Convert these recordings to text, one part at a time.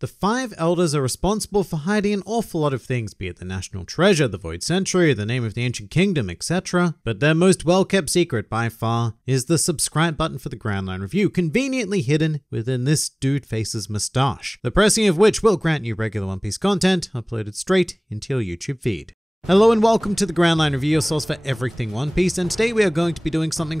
The Five Elders are responsible for hiding an awful lot of things, be it the national treasure, the Void Century, the name of the ancient kingdom, etc. But their most well kept secret by far is the subscribe button for the Grand Line Review, conveniently hidden within this dude face's mustache, the pressing of which will grant you regular One Piece content uploaded straight into your YouTube feed. Hello and welcome to the Grand Line Review, your source for everything One Piece, and today we are going to be doing something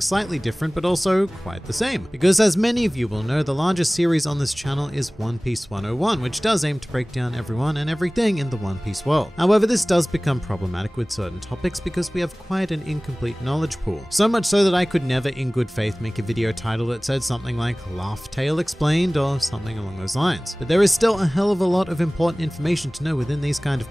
slightly different, but also quite the same. Because as many of you will know, the largest series on this channel is One Piece 101, which does aim to break down everyone and everything in the One Piece world. However, this does become problematic with certain topics because we have quite an incomplete knowledge pool. So much so that I could never in good faith make a video title that said something like Laugh Tale Explained or something along those lines. But there is still a hell of a lot of important information to know within these kind of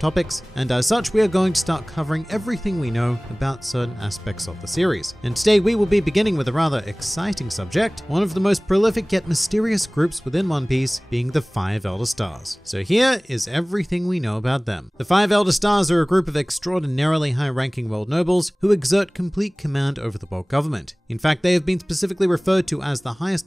topics, and as such we are going to start covering everything we know about certain aspects of the series. And today we will be beginning with a rather exciting subject, one of the most prolific yet mysterious groups within One Piece being the Five Elder Stars. So here is everything we know about them. The Five Elder Stars are a group of extraordinarily high-ranking world nobles who exert complete command over the world government. In fact, they have been specifically referred to as the highest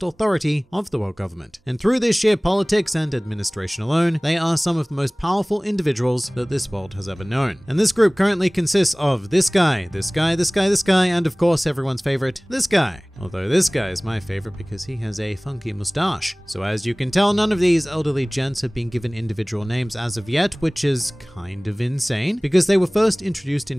authority of the world government. And through this sheer politics and administration alone, they are some of the most powerful individuals that this world has ever known. And this group currently consists of this guy, this guy, this guy, this guy, and of course everyone's favorite, this guy. Although this guy is my favorite because he has a funky mustache. So as you can tell, none of these elderly gents have been given individual names as of yet, which is kind of insane, because they were first introduced in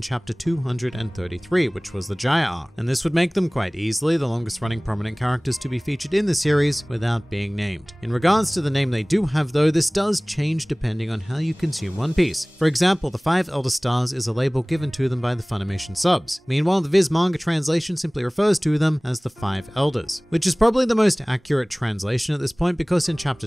chapter 233, which was the Jaya arc, and this would make them quite easily the longest running prominent characters to be featured in the series without being named. In regards to the name they do have though, this does change depending on how you consume One Piece. For example, the Five Elder Stars is a label given to them by the Funimation subs. Meanwhile, the Viz manga translation simply refers to them as the Five Elders, which is probably the most accurate translation at this point because in chapter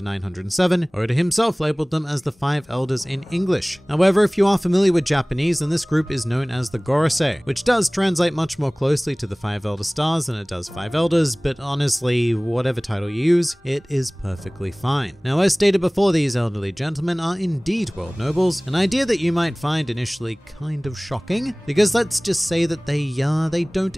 907, Oda himself labeled them as the Five Elders in English. However, if you are familiar with Japanese, then this group is known as the Gorosei, which does translate much more closely to the Five Elder Stars than it does Five Elders, but honestly, whatever title you use, it is perfectly fine. Now, as stated before, these elderly gentlemen are indeed world nobles, an idea that you might find initially kind of shocking, because let's just say that they, uh, they don't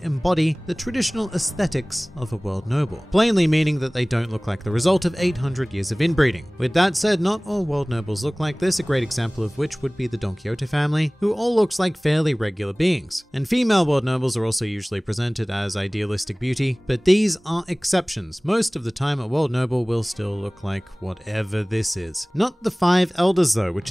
embody the traditional aesthetics of a world noble, plainly meaning that they don't look like the result of 800 years of inbreeding. With that said, not all world nobles look like this, a great example of which would be the Don Quixote family, who all looks like fairly regular beings. And female world nobles are also usually presented as idealistic beauty, but these are exceptions. Most of the time, a world noble will still look like whatever this is. Not the five elders though, which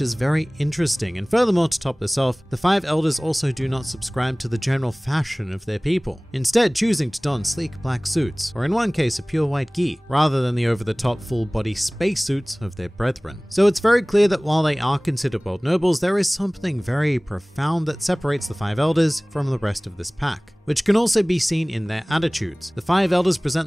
is very interesting. And furthermore, to top this off, the five elders also do not subscribe to the general fashion of their people, instead choosing to don sleek black suits, or in one case a pure white gi, rather than the over-the-top full-body spacesuits of their brethren. So it's very clear that while they are considered world nobles, there is something very profound that separates the five elders from the rest of this pack which can also be seen in their attitudes. The Five Elders present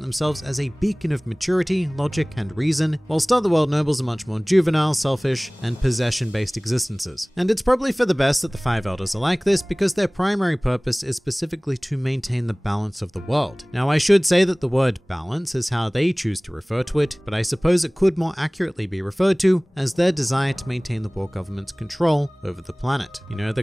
themselves as a beacon of maturity, logic, and reason, whilst other world nobles are much more juvenile, selfish, and possession-based existences. And it's probably for the best that the Five Elders are like this because their primary purpose is specifically to maintain the balance of the world. Now I should say that the word balance is how they choose to refer to it, but I suppose it could more accurately be referred to as their desire to maintain the world government's control over the planet. You know, the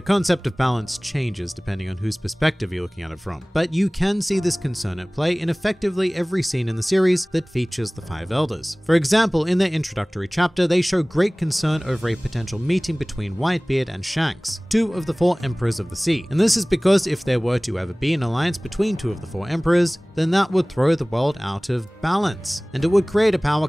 concept of balance changes depending on whose perspective you're looking at it from. But you can see this concern at play in effectively every scene in the series that features the Five Elders. For example, in their introductory chapter, they show great concern over a potential meeting between Whitebeard and Shanks, two of the four Emperors of the Sea. And this is because if there were to ever be an alliance between two of the four Emperors, then that would throw the world out of balance, and it would create a power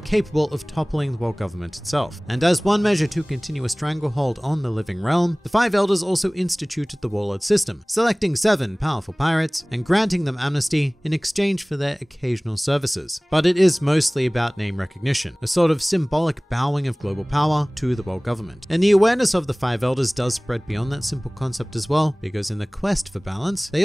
capable of toppling the world government itself. And as one measure to continue a stranglehold on the living realm, the Five Elders also instituted the Warlord system, selecting seven powerful pirates and granting them amnesty in exchange for their occasional services. But it is mostly about name recognition, a sort of symbolic bowing of global power to the world government. And the awareness of the Five Elders does spread beyond that simple concept as well, because in the quest for balance, they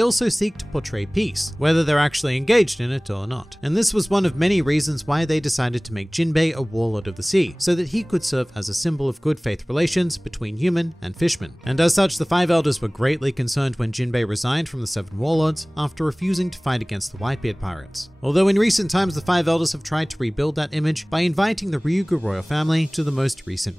also seek to portray peace, whether they're actually engaged in it or not. And this was one of many reasons why they decided to make Jinbei a warlord of the sea, so that he could serve as a symbol of good faith relations between human and fishmen. And as such, the Five Elders were greatly concerned when Jinbei resigned from the Seven Warlords after refusing to fight against the Whitebeard pirates. Although in recent times the Five Elders have tried to rebuild that image by inviting the Ryugu royal family to the most recent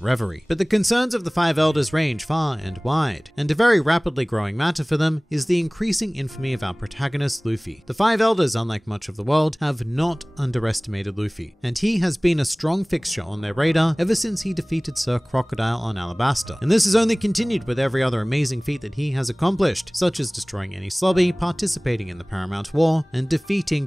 reverie. But the concerns of the Five Elders range far and wide, and very rapidly growing matter for them is the increasing infamy of our protagonist Luffy. The Five Elders, unlike much of the world, have not underestimated Luffy, and he has been a strong fixture on their radar ever since he defeated Sir Crocodile on Alabasta. And this has only continued with every other amazing feat that he has accomplished, such as destroying Enies Lobby, participating in the Paramount War, and defeating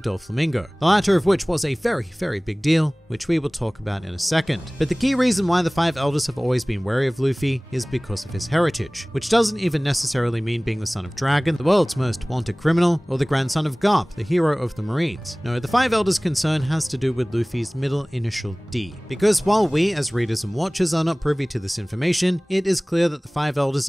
Doflamingo, the latter of which was a very, very big deal, which we will talk about in a second. But the key reason why the Five Elders have always been wary of Luffy is because of his heritage, which doesn't even necessarily mean being the son of Dragon, the world's most wanted criminal, or the grandson of Garp, the hero of the Marines. No, the Five Elders concern has to do with Luffy's middle initial D. Because while we, as readers and watchers, are not privy to this information, it is clear that the Five Elders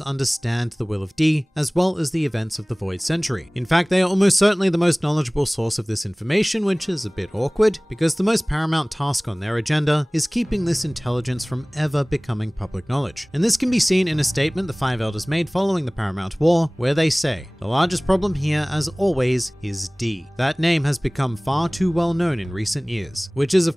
understand the will of D, as well as the events of the Void Century. In fact, they are almost certainly the most knowledgeable source of this information, which is a bit awkward, because the most paramount task on their agenda is keeping this intelligence from ever becoming public knowledge. And this can be seen in a statement the Five Elders made following the Paramount War, where they say, The largest problem here, as always, is D. That name has become far too well known in recent years, which is of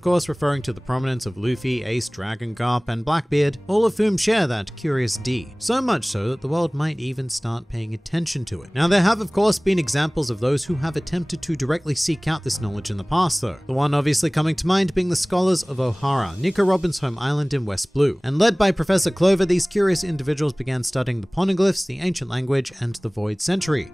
course referring to the prominence of Luffy, Ace, Dragon, Garp, and Blackbeard, all of whom share that curious D. So much so that the world might even start paying attention to it. Now there have of course been examples of those who have attempted to directly seek out this knowledge in the past though. The one obviously coming to mind being the scholars of Ohara, Nico Robin's home island in West Blue. And led by Professor Clover, these curious individuals began studying the poneglyphs, the ancient language, and the Void Century,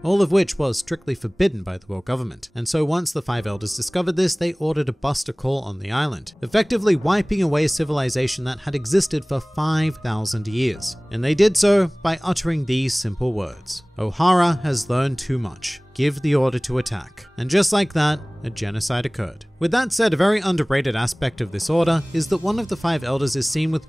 all of which was strictly forbidden by the world government. And so once the Five Elders discovered this, they ordered a buster call on the island, effectively wiping away civilization that had existed for 5,000 years. And they did so by uttering these simple words. Ohara has learned too much. Give the order to attack. And just like that, a genocide occurred. With that said, a very underrated aspect of this order is that one of the five elders is seen with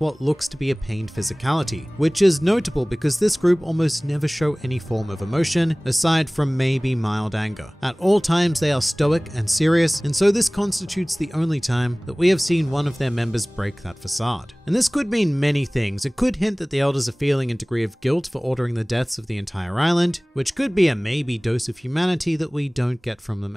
what looks to be a pained physicality, which is notable because this group almost never show any form of emotion, aside from maybe mild anger. At all times they are stoic and serious, and so this constitutes the only time that we have seen one of their members break that facade. And this could mean many things. It could hint that the elders are feeling a degree of guilt for ordering the deaths of the entire island, which could be a maybe dose of humanity that we don't get from them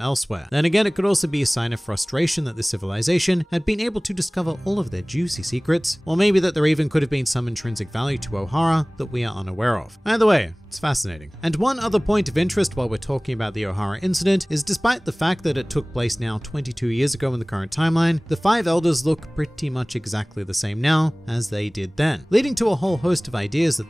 elsewhere. Then again, it could also be a sign of frustration that the civilization had been able to discover all of their juicy secrets, or maybe that there even could have been some intrinsic value to Ohara that we are unaware of. Either way, it's fascinating. And one other point of interest while we're talking about the Ohara incident is despite the fact that it took place now 22 years ago in the current timeline, the five elders look pretty much exactly the same now as they did then, leading to a whole host of ideas that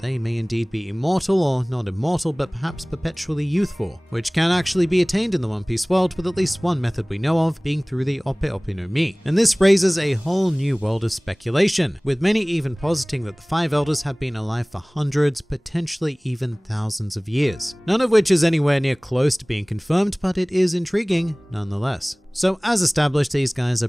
they may indeed be immortal or not immortal but perhaps perpetually youthful, which can actually be attained in the One Piece world with at least one method we know of being through the Ope Ope no Mi. And this raises a whole new world of speculation, with many even positing that the five elders have been alive for hundreds, potentially even thousands thousands of years. None of which is anywhere near close to being confirmed, but it is intriguing nonetheless. So as established, these guys are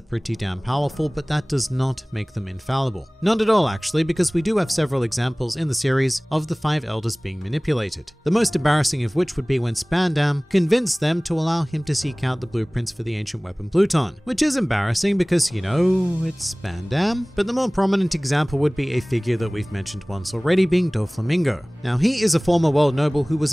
pretty damn powerful, but that does not make them infallible. Not at all actually, because we do have several examples in the series of the five elders being manipulated. The most embarrassing of which would be when Spandam convinced them to allow him to seek out the blueprints for the ancient weapon Pluton, which is embarrassing because, you know, it's Spandam. But the more prominent example would be a figure that we've mentioned once already being Doflamingo. Now he is a former world noble who was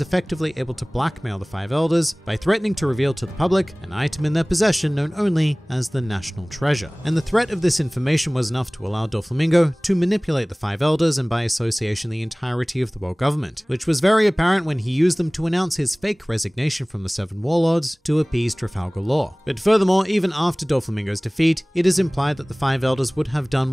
effectively able to blackmail the five elders by threatening to reveal to the public an item in their possession known only as the National Treasure. And the threat of this information was enough to allow Doflamingo to manipulate the Five Elders and by association the entirety of the world government, which was very apparent when he used them to announce his fake resignation from the Seven Warlords to appease Trafalgar Law. But furthermore, even after Doflamingo's defeat, it is implied that the Five Elders would have done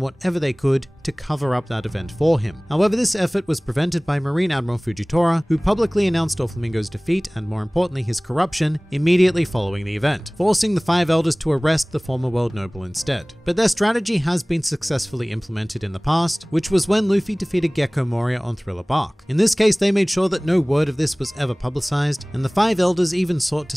whatever they could to cover up that event for him. However, this effort was prevented by Marine Admiral Fujitora, who publicly announced Doflamingo's defeat and more importantly his corruption immediately following the event, forcing the Five five elders to arrest the former world noble instead. But their strategy has been successfully implemented in the past, which was when Luffy defeated Gecko Moria on Thriller Bark. In this case, they made sure that no word of this was ever publicized, and the five elders even sought to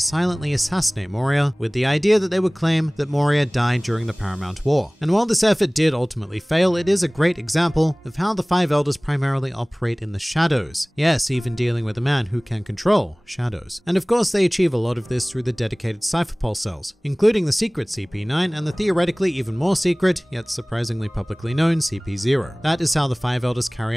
silently assassinate Moria, with the idea that they would claim that Moria died during the Paramount War. And while this effort did ultimately fail, it is a great example of how the five elders primarily operate in the shadows. Yes, even dealing with a man who can control shadows. And of course, they achieve a lot of this through the dedicated Cipher Pol cells, including the secret CP9 and the theoretically even more secret, yet surprisingly publicly known CP0. That is how the Five Elders carry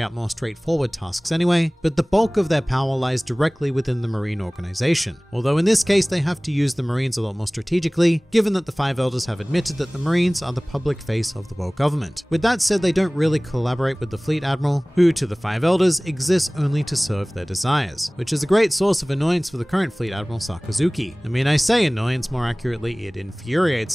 out more straightforward tasks anyway, but the bulk of their power lies directly within the Marine organization. Although in this case they have to use the Marines a lot more strategically, given that the Five Elders have admitted that the Marines are the public face of the world government. With that said, they don't really collaborate with the Fleet Admiral, who to the Five Elders exists only to serve their desires, which is a great source of annoyance for the current Fleet Admiral Sakazuki. I mean, I say annoyance, more accurately it infuriates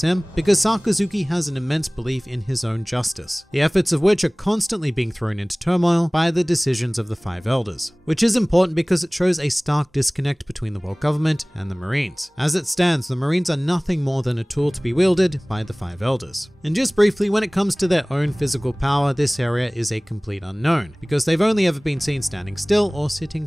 him, because Sakazuki has an immense belief in his own justice, the efforts of which are constantly being thrown into turmoil by the decisions of the Five Elders, which is important because it shows a stark disconnect between the world government and the Marines. As it stands, the Marines are nothing more than a tool to be wielded by the Five Elders. And just briefly, when it comes to their own physical power, this area is a complete unknown, because they've only ever been seen standing still or sitting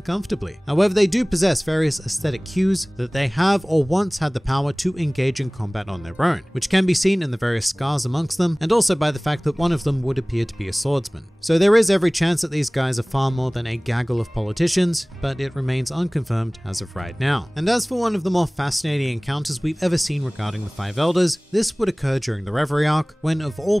comfortably. However, they do possess various aesthetic cues that they have or once had the power to engage in combat on their own, which can be seen in the various scars amongst them, and also by the fact that one of them would appear to be a swordsman. So there is every chance that these guys are far more than a gaggle of politicians, but it remains unconfirmed as of right now. And as for one of the more fascinating encounters we've ever seen regarding the Five Elders, this would occur during the Reverie arc, when of all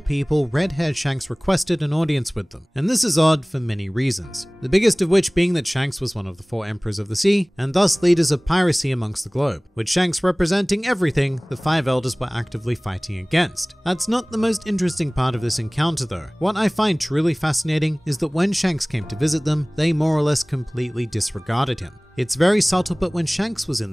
people, red-haired Shanks requested an audience with them. And this is odd for many reasons. The biggest of which being that Shanks was one of the four Emperors of the Sea, and thus leaders of piracy amongst the globe, with Shanks representing everything the Five Elders were actively fighting against. That's not the most interesting part of this encounter though. What I find truly fascinating is that when Shanks came to visit them, they more or less completely disregarded him. It's very subtle, but when Shanks was in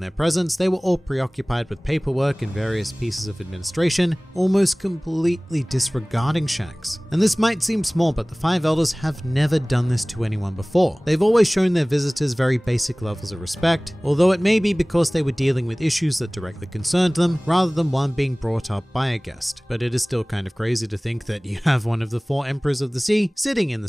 their presence, they were all preoccupied with paperwork and various pieces of administration, almost completely disregarding Shanks. And this might seem small, but the Five Elders have never done this to anyone before. They've always shown their visitors very basic levels of respect, although it may be because they were dealing with issues that directly concerned them, rather than one being brought up by a guest. But it is still kind of crazy to think that you have one of the four Emperors of the Sea sitting in the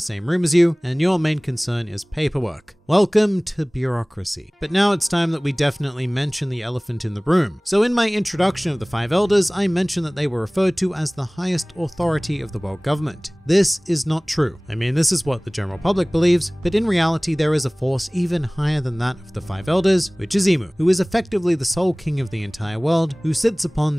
same room as you, and your main concern is paperwork. Welcome to bureaucracy. But now it's time that we definitely mention the elephant in the room. So in my introduction of the Five Elders, I mentioned that they were referred to as the highest authority of the world government. This is not true. I mean, this is what the general public believes, but in reality, there is a force even higher than that of the Five Elders, which is Imu, who is effectively the sole king of the entire world, who sits upon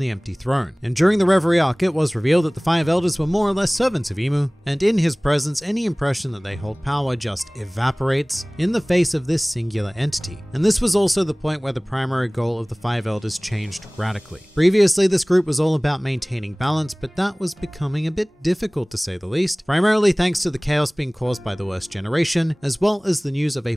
the empty throne. And during the Reverie arc, it was revealed that the Five Elders were more or less servants of Imu, and in his presence, any impression that they hold power just evaporates in the face of this singular entity. And this was also the point where the primary goal of the Five Elders changed radically. Previously, this group was all about maintaining balance, but that was becoming a bit difficult to say the least, primarily thanks to the chaos being caused by the worst generation, as well as the news of a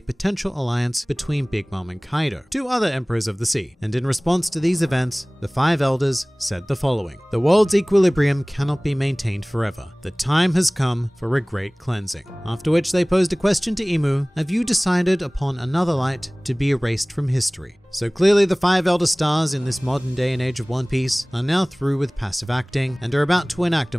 potential alliance between Big Mom and Kaido, two other emperors of the sea. And in response to these events, the Five Elders said the following The world's equilibrium cannot be maintained forever. The time has come for a great cleansing. After which they posed a question to Imu Have you decided upon another light to be erased from history? So clearly the five elder stars in this modern day and age of One Piece are now through with passive acting and are about to enact a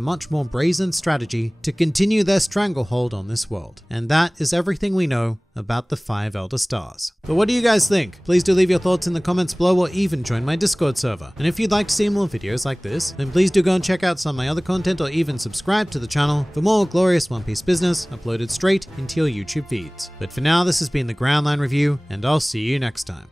much more brazen strategy to continue their stranglehold on this world. And that is everything we know about the five elder stars. But what do you guys think? Please do leave your thoughts in the comments below or even join my Discord server. And if you'd like to see more videos like this, then please do go and check out some of my other content or even subscribe to the channel for more glorious One Piece business uploaded straight into your YouTube feeds. But for now, this has been the Grand Line Review, and I'll see you next time.